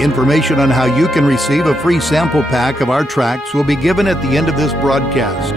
Information on how you can receive a free sample pack of our tracts will be given at the end of this broadcast.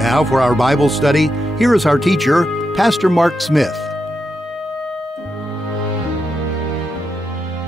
Now, for our Bible study, here is our teacher, Pastor Mark Smith.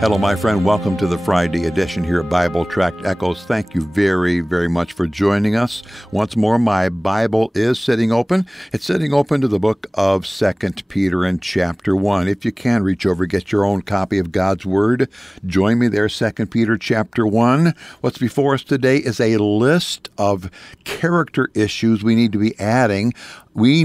Hello, my friend. Welcome to the Friday edition here at Bible Tract Echoes. Thank you very, very much for joining us. Once more, my Bible is sitting open. It's sitting open to the book of Second Peter in chapter 1. If you can, reach over, get your own copy of God's Word. Join me there, Second Peter chapter 1. What's before us today is a list of character issues we need to be adding we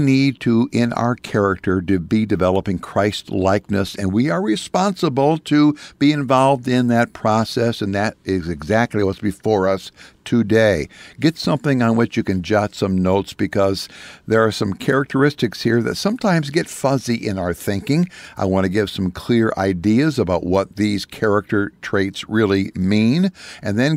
need to, in our character, to be developing Christ likeness, and we are responsible to be involved in that process, and that is exactly what's before us today. Get something on which you can jot some notes because there are some characteristics here that sometimes get fuzzy in our thinking. I want to give some clear ideas about what these character traits really mean, and then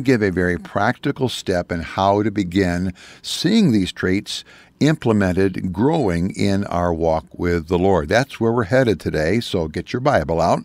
give a very practical step in how to begin seeing these traits implemented, growing in our walk with the Lord. That's where we're headed today, so get your Bible out.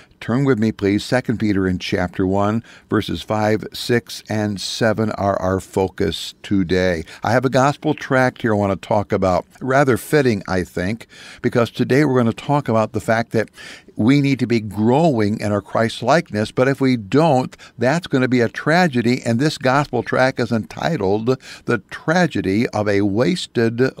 Turn with me, please. 2 Peter in chapter 1, verses 5, 6, and 7 are our focus today. I have a gospel tract here I want to talk about. Rather fitting, I think, because today we're going to talk about the fact that we need to be growing in our Christ likeness, but if we don't, that's going to be a tragedy. And this gospel tract is entitled The Tragedy of a Wasted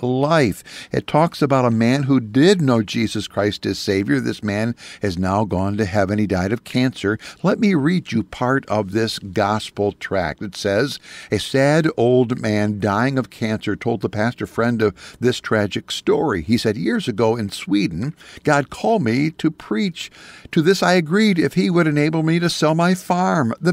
Life. It talks about a man who did know Jesus Christ as Savior. This man has now gone to heaven. He died of cancer. Let me read you part of this gospel tract. It says, A sad old man dying of cancer told the pastor friend of this tragic story. He said, Years ago in Sweden, God called me to preach to this I agreed if he would enable me to sell my farm. The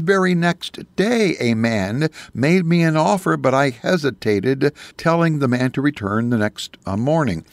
very next day a man made me an offer, but I hesitated, telling the man to return the next uh, morning.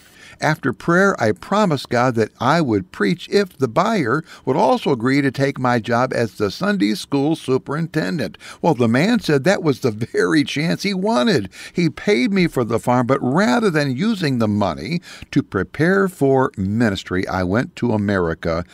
After prayer, I promised God that I would preach if the buyer would also agree to take my job as the Sunday school superintendent. Well, the man said that was the very chance he wanted. He paid me for the farm, but rather than using the money to prepare for ministry, I went to America.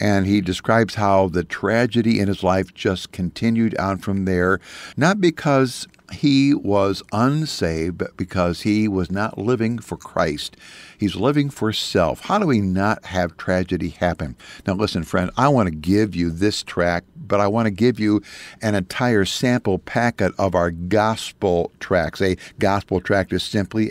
And he describes how the tragedy in his life just continued on from there, not because he was unsaved because he was not living for Christ. He's living for self. How do we not have tragedy happen? Now, listen, friend, I want to give you this tract, but I want to give you an entire sample packet of our gospel tracts. A gospel tract is simply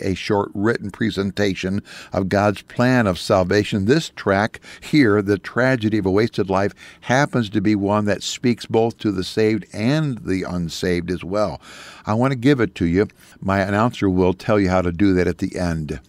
a short written presentation of God's plan of salvation. This tract here, The Tragedy of a Wasted Life, happens to be one that speaks both to the saved and the unsaved as well. I want to give it to you. My announcer will tell you how to do that at the end.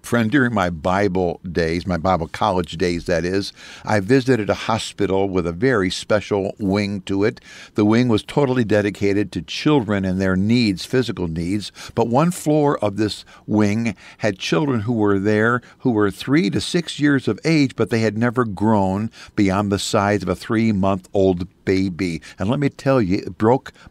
Friend, during my Bible days, my Bible college days, that is, I visited a hospital with a very special wing to it. The wing was totally dedicated to children and their needs, physical needs, but one floor of this wing had children who were there who were three to six years of age, but they had never grown beyond the size of a three month old baby. And let me tell you, it broke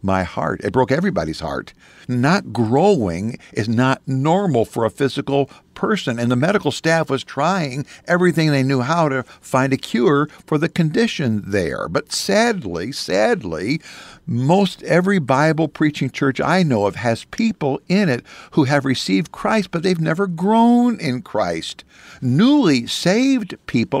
my heart. It broke everybody's heart. Not growing is not normal for a physical person. And the medical staff was trying everything they knew how to find a cure for the condition there. But sadly, sadly, most every Bible preaching church I know of has people in it who have received Christ, but they've never grown in Christ. Newly saved people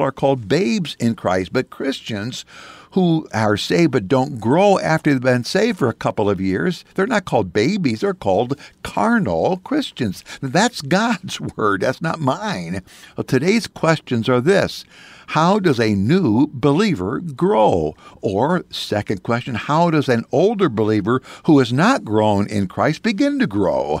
are called babes in Christ, but Christians who are saved but don't grow after they've been saved for a couple of years, they're not called babies, they're called carnal Christians. That's God's word, that's not mine. Well, today's questions are this how does a new believer grow? Or, second question, how does an older believer who has not grown in Christ begin to grow?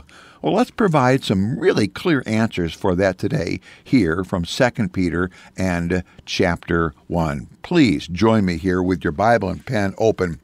Well, let's provide some really clear answers for that today here from 2 Peter and chapter 1. Please join me here with your Bible and pen open.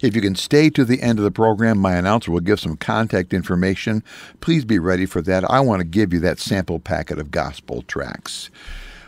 If you can stay to the end of the program, my announcer will give some contact information. Please be ready for that. I want to give you that sample packet of gospel tracts.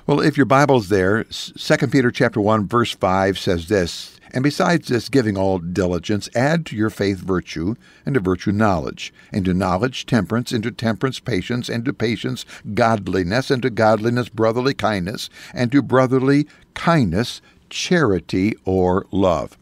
Well, if your Bible's there, 2 Peter chapter 1 verse 5 says this, and besides this giving all diligence, add to your faith virtue, and to virtue knowledge, and to knowledge temperance, and to temperance patience, and to patience godliness, and to godliness brotherly kindness, and to brotherly kindness charity or love.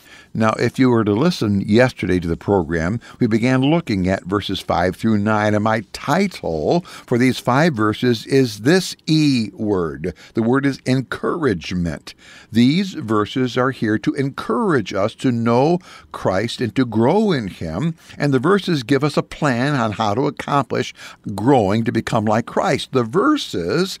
Now, if you were to listen yesterday to the program, we began looking at verses 5 through 9, and my title for these five verses is this E word. The word is encouragement. These verses are here to encourage us to know Christ and to grow in Him, and the verses give us a plan on how to accomplish growing to become like Christ. The verses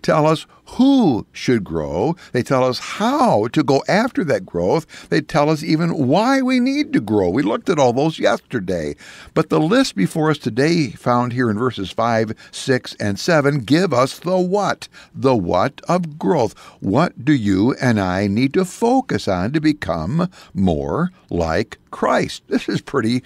tell us who should grow. They tell us how to go after that growth. They tell us even why we need to grow. We looked at all those yesterday. But the list before us today, found here in verses 5, 6, and 7, give us the what. The what of growth. What do you and I need to focus on to become more like Christ? This is pretty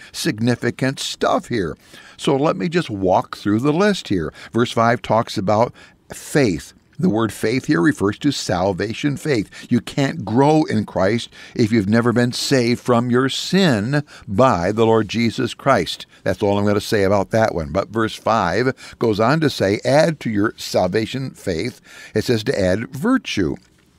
significant stuff here. So let me just walk through the list here. Verse 5 talks about faith. The word faith here refers to salvation faith. You can't grow in Christ if you've never been saved from your sin by the Lord Jesus Christ. That's all I'm going to say about that one. But verse 5 goes on to say, add to your salvation faith. It says to add virtue.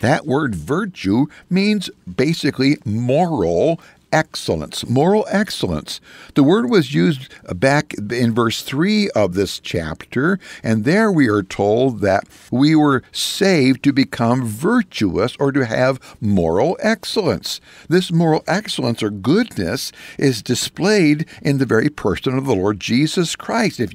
That word virtue means basically moral excellence, moral excellence. The word was used back in verse 3 of this chapter, and there we are told that we were saved to become virtuous or to have moral excellence. This moral excellence or goodness is displayed in the very person of the Lord Jesus Christ. If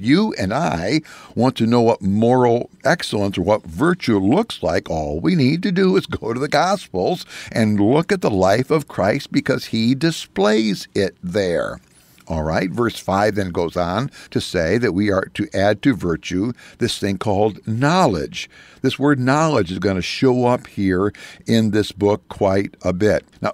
you and I want to know what moral excellence or what virtue looks like, all we need to do is go to the Gospels and look at the life of Christ because he displays it there. All right, verse 5 then goes on to say that we are to add to virtue this thing called knowledge. This word knowledge is going to show up here in this book quite a bit. Now,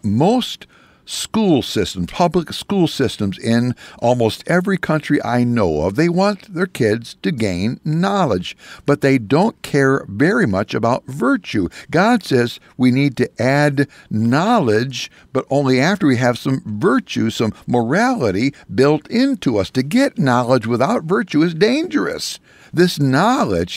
most school systems, public school systems in almost every country I know of, they want their kids to gain knowledge, but they don't care very much about virtue. God says we need to add knowledge, but only after we have some virtue, some morality built into us. To get knowledge without virtue is dangerous. This knowledge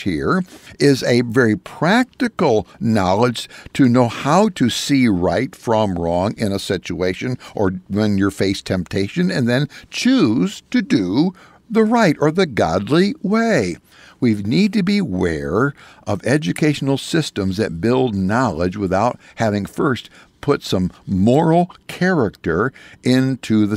here is a very practical knowledge to know how to see right from wrong in a situation or when you face temptation and then choose to do the right or the godly way. We need to be aware of educational systems that build knowledge without having first put some moral character into the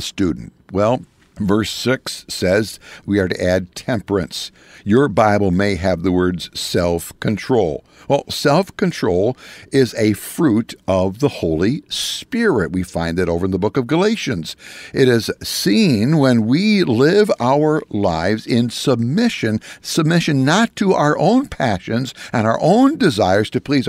student. Well, Verse 6 says we are to add temperance. Your Bible may have the words self control. Well, self control is a fruit of the Holy Spirit. We find that over in the book of Galatians. It is seen when we live our lives in submission, submission not to our own passions and our own desires to please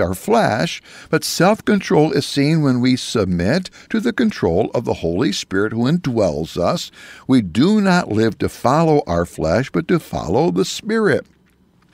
our flesh, but self control is seen when we submit to the control of the Holy Spirit who indwells us. We we do not live to follow our flesh, but to follow the Spirit.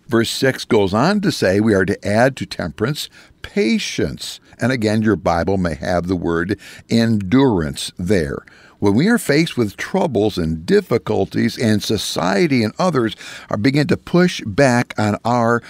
Verse 6 goes on to say we are to add to temperance patience. And again, your Bible may have the word endurance there. When we are faced with troubles and difficulties, and society and others are beginning to push back on our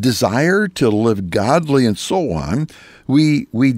desire to live godly and so on, we, we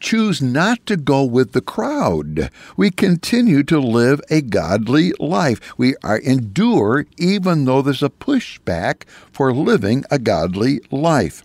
choose not to go with the crowd. We continue to live a godly life. We are endure even though there's a pushback for living a godly life.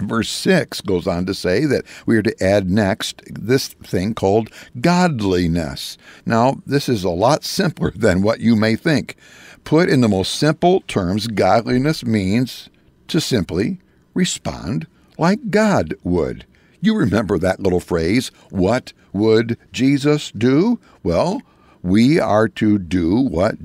Verse 6 goes on to say that we are to add next this thing called godliness. Now, this is a lot simpler than what you may think. Put in the most simple terms, godliness means to simply respond like God would. You remember that little phrase, what would Jesus do? Well, we are to do what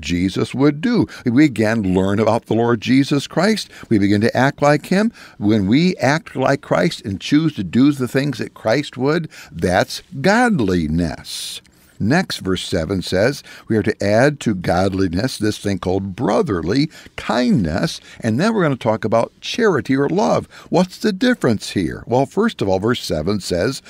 Jesus would do. We again learn about the Lord Jesus Christ. We begin to act like Him. When we act like Christ and choose to do the things that Christ would, that's godliness. Next, verse 7 says we are to add to godliness this thing called brotherly kindness, and then we're going to talk about charity or love. What's the difference here? Well, first of all, verse 7 says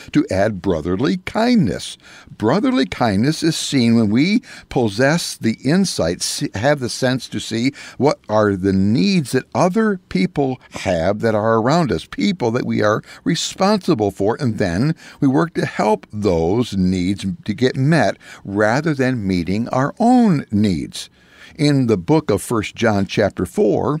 to add brotherly kindness. Brotherly kindness is seen when we possess the insight, have the sense to see what are the needs that other people have that are around us, people that we are responsible for, and then we work to help those needs to get met rather than meeting our own needs. In the book of 1 John chapter 4,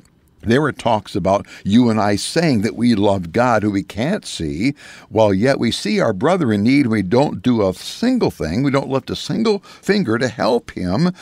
there it talks about you and I saying that we love God who we can't see, while yet we see our brother in need we don't do a single thing. We don't lift a single finger to help him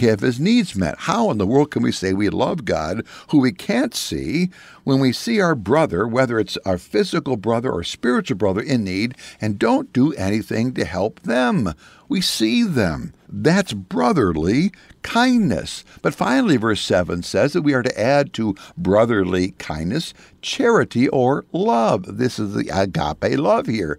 have his needs met. How in the world can we say we love God who we can't see when we see our brother, whether it's our physical brother or spiritual brother in need, and don't do anything to help them? We see them. That's brotherly kindness. But finally, verse 7 says that we are to add to brotherly kindness charity or love. This is the agape love here.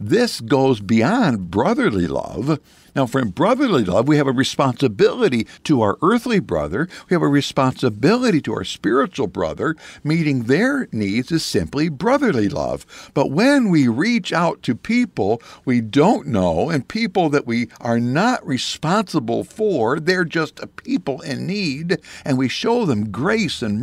This goes beyond brotherly love now, for brotherly love, we have a responsibility to our earthly brother. We have a responsibility to our spiritual brother. Meeting their needs is simply brotherly love. But when we reach out to people we don't know and people that we are not responsible for, they're just people in need, and we show them grace and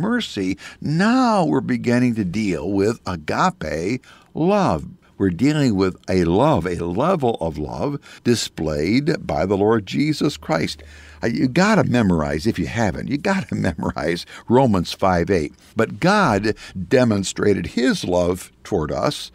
mercy, now we're beginning to deal with agape love. We're dealing with a love, a level of love displayed by the Lord Jesus Christ. Uh, you got to memorize, if you haven't, you got to memorize Romans 5 8. But God demonstrated his love toward us.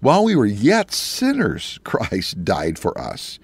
While we were yet sinners, Christ died for us.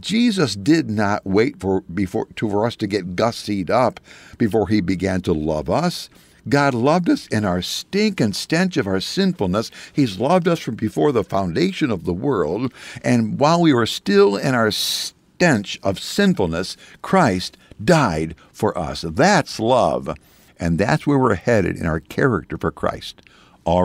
Jesus did not wait for before to, for us to get gussied up before he began to love us. God loved us in our stink and stench of our sinfulness. He's loved us from before the foundation of the world. And while we were still in our stench of sinfulness, Christ died for us. That's love. And that's where we're headed in our character for Christ. All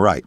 right,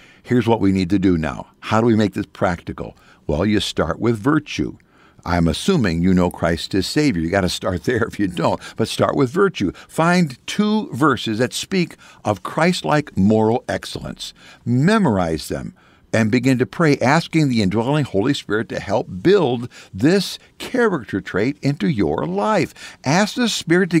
here's what we need to do now. How do we make this practical? Well, you start with virtue. I'm assuming you know Christ as Savior. You got to start there if you don't, but start with virtue. Find two verses that speak of Christ like moral excellence. Memorize them and begin to pray, asking the indwelling Holy Spirit to help build this character trait into your life. Ask the Spirit to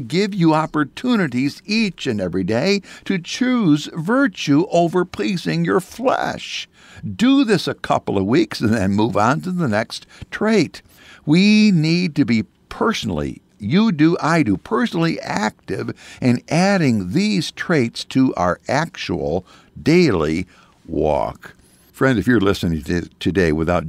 give you opportunities each and every day to choose virtue over pleasing your flesh. Do this a couple of weeks and then move on to the next trait. We need to be personally you do, I do, personally active in adding these traits to our actual daily walk. Friend, if you're listening to today without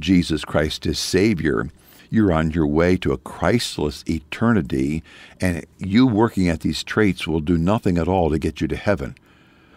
Jesus Christ as Savior, you're on your way to a Christless eternity, and you working at these traits will do nothing at all to get you to heaven.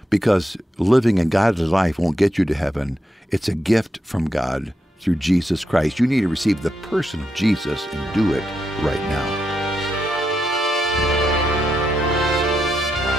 Because living a godly life won't get you to heaven. It's a gift from God through Jesus Christ. You need to receive the person of Jesus and do it right now.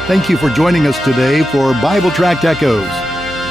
Thank you for joining us today for Bible Tract Echoes.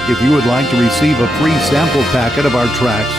If you would like to receive a free sample packet of our tracts,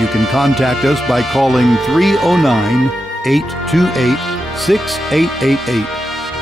you can contact us by calling 309 828 6888.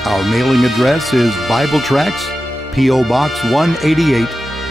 Our mailing address is Bible Tracts, P.O. Box 188,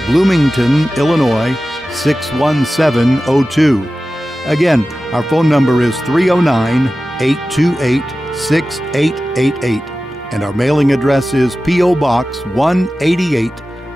Bloomington, Illinois 61702. Again, our phone number is 309 828 6888, and our mailing address is P.O. Box 188,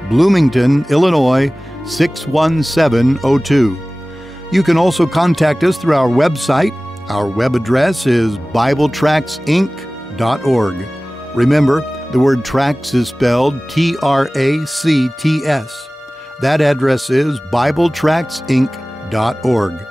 Bloomington, Illinois 61702. You can also contact us through our website. Our web address is BibleTractsInc.org. Remember, the word tracts is spelled T R A C T S. That address is BibleTractsInc.org.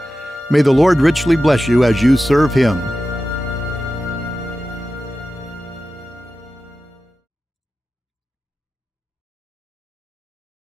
May the Lord richly bless you as you serve Him.